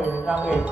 เนางเอก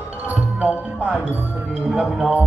น้องป้ายดุษฎีครับพี่น้อง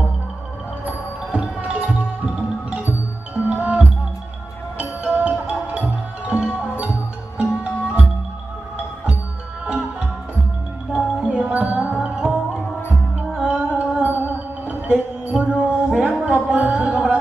เสียงปรบมือคือกำลัง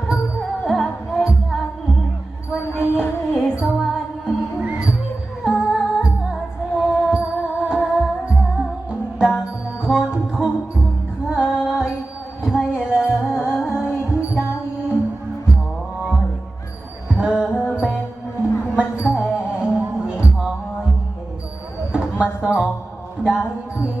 ได้ที่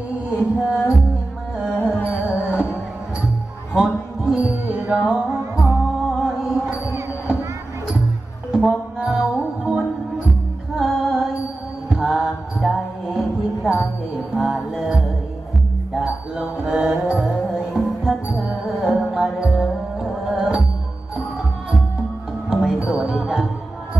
เธอ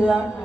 được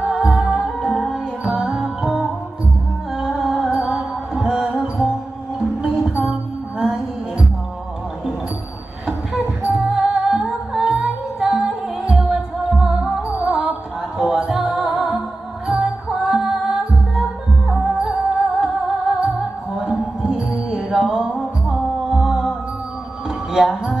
อย่าให้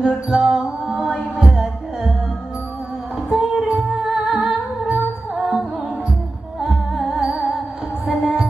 หลุดลอยเมื่อเจอ ใจร้างเราทั้งเธอสนอ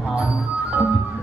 好。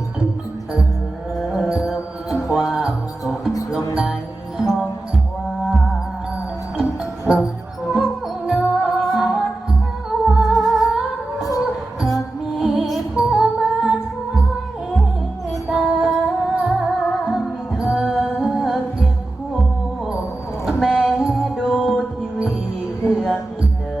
รื่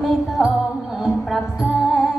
ไม่ต้องปรับแส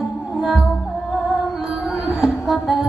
งเงาเพิ่มก็เติ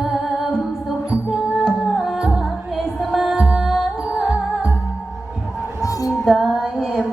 มสุขใจสมอได้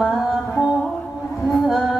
มาพบเธอ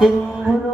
จึงรู้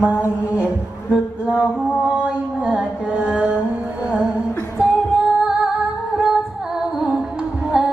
ไม่หลุดลอยเมื่อเจอ ใจร้างรอทางเธอ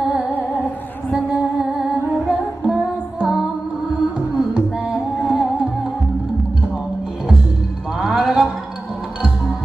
เสนอรักมาสมแปมอมาแล้วครับ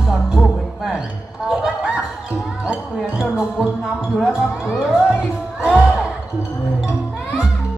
จอดพูดเปแม่เขเปลี่ยนเจ้าหนุ่บนน้ำอยู่แล้วครับเฮ้ย